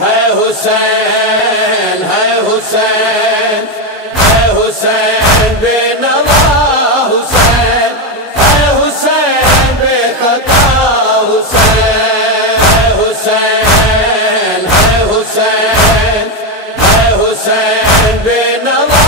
ہے حسین ہے حسین ہے حسین بے نوا حسین، ہے حسین بے خطا حسین، ہے حسین ہے حسین ہے حسین بے نوا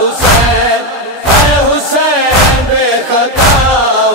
حسین، ہے حسین بے خطا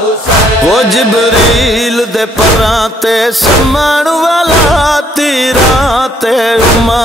حسین۔ وہ جبریل دے پران تے سمان والا تیران تے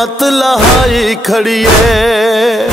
امت لہائی کھڑی ہے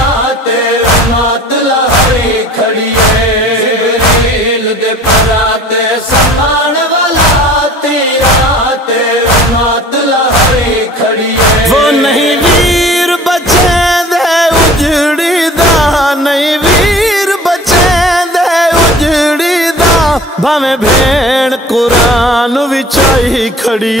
ਭਾਵੇਂ ਭੇਣ ਕੁਰਾਨ ਵਿਚਾਈ ਖੜੀਏ।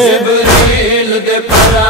ਜਿਬਰੀਲ ਦੇ ਪਰਾਂ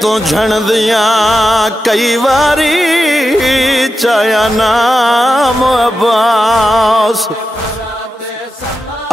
ਤੋਂ ਝਣਦਿਆਂ ਕਈ ਵਾਰੀ ਚਾਇਆ ਨਾਮ ਅਬਾਸ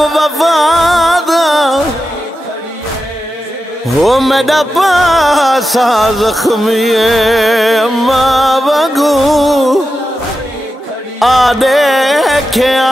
صاحب وفادہ ہو میرا پاسا زخمی اما بگو آ دیکھیا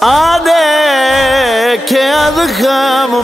آ دیکھیا زخم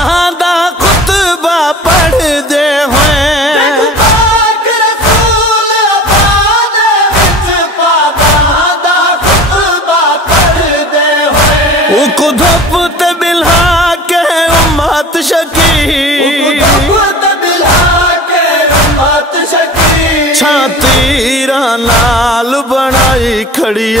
ਖੜੀਏ।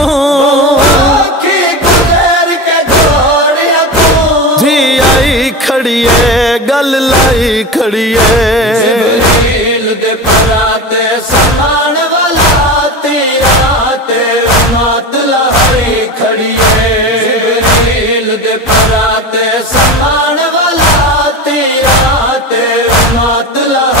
جبریل لائی ہے جبریل دے پراتے سمان والا تیرا تے امت لائی کھڑی ہے جبریل دے پراتے سمان والا تیرا تے امت لہری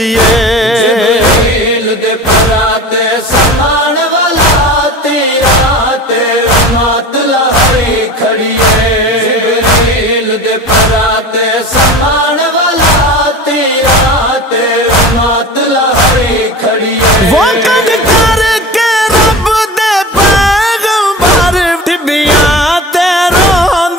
ছড়িয়ে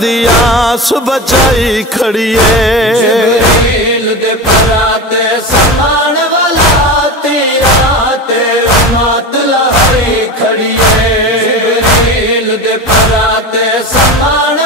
دی آس بچائی کھڑیے جبریل دے پراتے سمان والا تیرا تیرا مات لہری کھڑیے جبریل دے پراتے سمان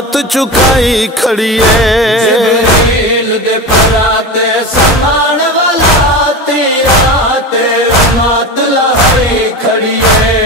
ہاتھ چکائی کھڑی ہے۔ دے پراتے سامان والا تیرا تیرا مات لائی کھڑی ہے۔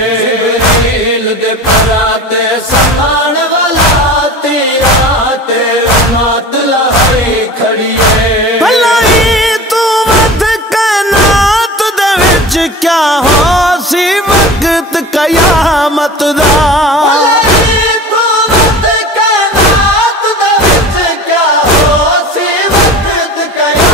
دے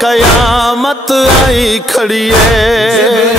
قیامت آئی کھڑی ہے۔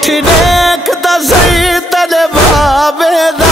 ਉੱਠੀ ਦੇਖਦਾ ਸਹੀ ਤੇਰੇ ਭਾਵੇ ਦਾ।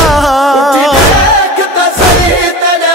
ਉੱਠੀ ਦੇਖਦਾ ਸਹੀ ਤੇਰੇ